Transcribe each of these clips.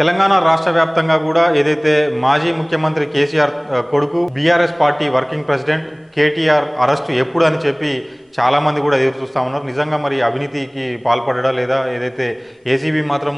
తెలంగాణ రాష్ట్ర వ్యాప్తంగా కూడా ఏదైతే మాజీ ముఖ్యమంత్రి కేసీఆర్ కొడుకు BRS party working president KTR arrest ఎప్పుడు అని చెప్పి చాలామంది కూడా ఎదురు చూస్తూ ఉన్నారు. నిజంగా మరి అవినీతికి పాల్పడడా లేదా ఏదైతే ఏసీబీ మాత్రం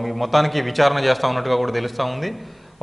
మీ మొత్తానికి విచారణ చేస్తా ఉన్నట్టుగా కూడా తెలుస్తూ ఉంది.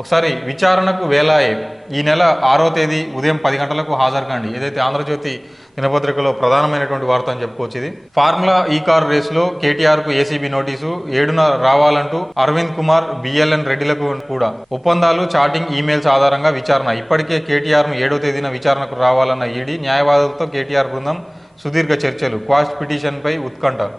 ఒకసారి విచారణకు వేలాయే. ఈ నెల ఆరో తేదీ ఉదయం పది గంటలకు హాజరు కాండి. ఏదైతే ఆంధ్రజ్యోతి దినపత్రికలో ప్రధానమైనటువంటి వార్త అని చెప్పుకోవచ్చు ఇది ఫార్ములా ఈ కార్ రేసులో కేటీఆర్కు ఏసీబీ నోటీసు ఏడున రావాలంటూ అరవింద్ కుమార్ బిఎల్ఎన్ రెడ్డిలకు కూడా ఒప్పందాలు చాటింగ్ ఈమెయిల్స్ ఆధారంగా విచారణ. ఇప్పటికే కేటీఆర్ను ఏడో తేదీన విచారణకు రావాలన్న ఈడీ న్యాయవాదులతో కేటీఆర్ బృందం సుదీర్ఘ చర్చలు క్వాష్ పిటిషన్ పై ఉత్కంఠ.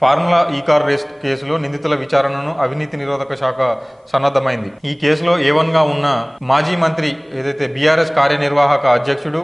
ఫార్ములా ఈ కార్ రేస్ కేసులో నిందితుల విచారణను అవినీతి నిరోధక శాఖ సన్నద్ధమైంది. ఈ కేసులో ఏవన్గా ఉన్న మాజీ మంత్రి ఏదైతే బీఆర్ఎస్ కార్యనిర్వాహక అధ్యక్షుడు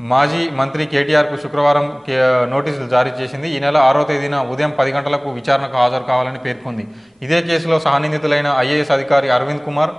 మాజీ మంత్రి కేటీఆర్కు శుక్రవారం కే- నోటీసులు జారీ చేసింది. ఈ నెల ఆరో తేదీన ఉదయం పది గంటలకు విచారణకు హాజరు కావాలని పేర్కొంది. ఇదే కేసులో సహనిందితులైన ఐఏఎస్ అధికారి అరవింద్ కుమార్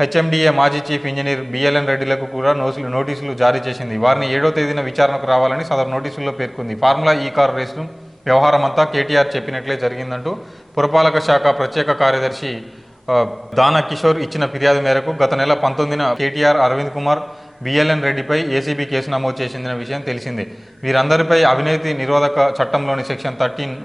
హెచ్ఎండిఏ మాజీ చీఫ్ ఇంజనీర్ బిఎల్ఎన్ రెడ్డిలకు కూడా నోసులు నోటీసులు జారీ చేసింది. వారిని ఏడో తేదీన విచారణకు రావాలని సదరు నోటీసుల్లో పేర్కొంది. ఫార్ములా ఈ కారు రేసు వ్యవహారం అంతా కేటీఆర్ చెప్పినట్లే జరిగిందంటూ పురపాలక శాఖ ప్రత్యేక కార్యదర్శి దానా దాన కిషోర్ ఇచ్చిన ఫిర్యాదు మేరకు గత నెల పంతొమ్మిదిన కేటీఆర్ అరవింద్ కుమార్ బిఎల్ఎన్ రెడ్డిపై ఏసీబీ కేసు నమోదు చేసిందన్న విషయం తెలిసిందే. వీరందరిపై అవినీతి నిరోధక చట్టంలోని section thirteen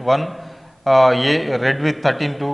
one A read with thirteen two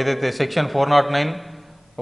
ఏదైతే section four not nine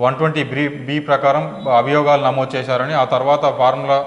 one twenty B B ప్రకారం అభియోగాలు నమోదు చేశారని ఆ తర్వాత ఫార్ములా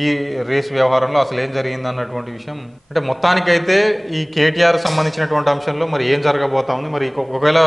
ఈ రేస్ వ్యవహారంలో అసలు ఏం జరిగింది అన్నటువంటి విషయం. అంటే మొత్తానికైతే ఈ కేటీఆర్ సంబంధించినటువంటి అంశంలో మరి ఏం జరగబోతా ఉంది? మరి ఒకవేళ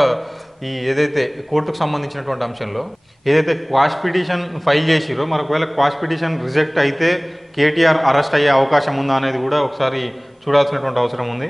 ఈ ఏదైతే కోర్టుకు సంబంధించినటువంటి అంశంలో ఏదైతే క్వాష్ పిటిషన్ ఫైల్ చేసిరో మరి ఒకవేళ క్వాష్ పిటిషన్ రిజెక్ట్ అయితే కేటీఆర్ అరెస్ట్ అయ్యే అవకాశం ఉందా అనేది కూడా ఒకసారి చూడాల్సినటువంటి అవసరం ఉంది.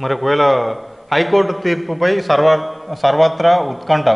మరి ఒకవేళ హైకోర్టు తీర్పుపై సర్వ సర్వత్రా ఉత్కంఠ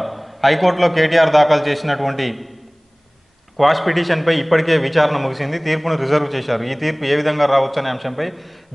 హైకోర్టులో కేటీఆర్ దాఖలు చేసినటువంటి క్వాష్ పిటిషన్పై ఇప్పటికే విచారణ ముగిసింది. తీర్పును రిజర్వ్ చేశారు. ఈ తీర్పు ఏ విధంగా రావచ్చు అనే అంశంపై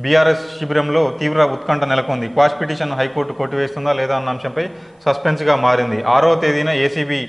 బీఆర్ఎస్ శిబిరంలో తీవ్ర ఉత్కంఠ నెలకొంది. క్వాష్ పిటిషన్ హైకోర్టు కొట్టివేస్తుందా లేదా అన్న అంశంపై సస్పెన్స్గా మారింది. ఆరో తేదీన ఏసీబీ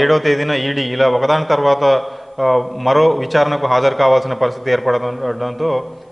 ఏడవ తేదీన ఈడీ ఇలా ఒకదాని తర్వాత మరో విచారణకు హాజరు కావాల్సిన పరిస్థితి ఏర్పడడంతో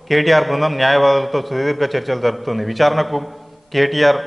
కేటీఆర్ బృందం న్యాయవాదులతో సుదీర్ఘ చర్చలు జరుపుతుంది. విచారణకు కేటీఆర్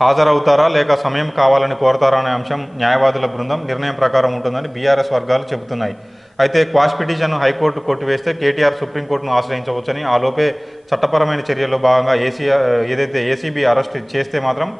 హాజరవుతారా లేక సమయం కావాలని కోరతారా అనే అంశం న్యాయవాదుల బృందం నిర్ణయం ప్రకారం ఉంటుందని బీఆర్ఎస్ వర్గాలు చెబుతున్నాయి. అయితే క్వాష్ పిటిషన్ హైకోర్టు కొట్టివేస్తే కేటీఆర్ సుప్రీంకోర్టును ఆశ్రయించవచ్చని ఆలోపే చట్టపరమైన చర్యల్లో భాగంగా ఏసీ ఏదైతే ఏసీబీ అరెస్ట్ చేస్తే మాత్రం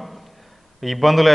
ఇబ్బందుల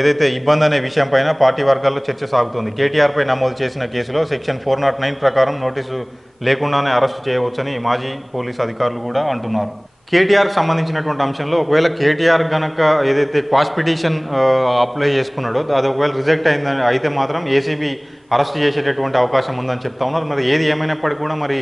ఏదైతే ఇబ్బంది అనే విషయం పైన పార్టీ వర్గాల్లో చర్చ సాగుతుంది. కేటీఆర్పై నమోదు చేసిన కేసులో సెక్షన్ ఫోర్ నాట్ నైన్ ప్రకారం నోటీసు లేకుండానే అరెస్ట్ చేయవచ్చని మాజీ పోలీస్ అధికారులు కూడా అంటున్నారు. కేటీఆర్ సంబంధించినటువంటి అంశంలో ఒకవేళ కేటీఆర్ గనక ఏదైతే క్వాష్ పిటిషన్ అప్లై చేసుకున్నాడో అది ఒకవేళ రిజెక్ట్ అయిందని అయితే మాత్రం ఏసీబీ అరెస్ట్ చేసేటటువంటి అవకాశం ఉందని చెప్తా ఉన్నారు. మరి ఏది ఏమైనప్పటికీ కూడా మరి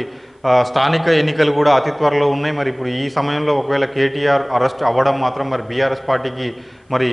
స్థానిక ఎన్నికలు కూడా అతి త్వరలో ఉన్నాయి. మరి ఇప్పుడు ఈ సమయంలో ఒకవేళ కేటీఆర్ అరెస్ట్ అవ్వడం మాత్రం మరి బీఆర్ఎస్ పార్టీకి మరి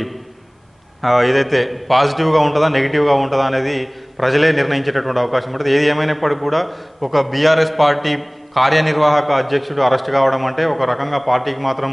ఏదైతే పాజిటివ్గా ఉంటుందా నెగిటివ్గా ఉంటుందా అనేది ప్రజలే నిర్ణయించేటటువంటి అవకాశం ఉంటుంది. ఏది ఏమైనప్పటికీ కూడా ఒక బీఆర్ఎస్ పార్టీ కార్యనిర్వాహక అధ్యక్షుడు అరెస్ట్ కావడం అంటే ఒక రకంగా పార్టీకి మాత్రం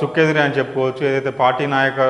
చుక్కెదిరి అని చెప్పుకోవచ్చు. ఏదైతే పార్టీ నాయక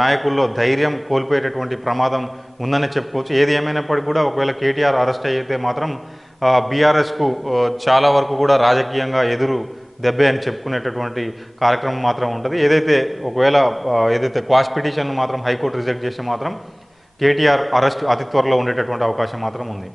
నాయకుల్లో ధైర్యం కోల్పోయేటటువంటి ప్రమాదం ఉందని చెప్పుకోవచ్చు. ఏది ఏమైనప్పటికీ కూడా ఒకవేళ కేటీఆర్ అరెస్ట్ అయితే మాత్రం బీఆర్ఎస్కు చాలా వరకు కూడా రాజకీయంగా ఎదురు దెబ్బే అని చెప్పుకునేటటువంటి కార్యక్రమం మాత్రం ఉంటుంది. ఏదైతే ఒకవేళ ఏదైతే క్వాష్ పిటిషన్ మాత్రం హైకోర్టు రిజెక్ట్ చేస్తే మాత్రం కేటీఆర్ అరెస్ట్ అతి త్వరలో ఉండేటటువంటి అవకాశం మాత్రం ఉంది.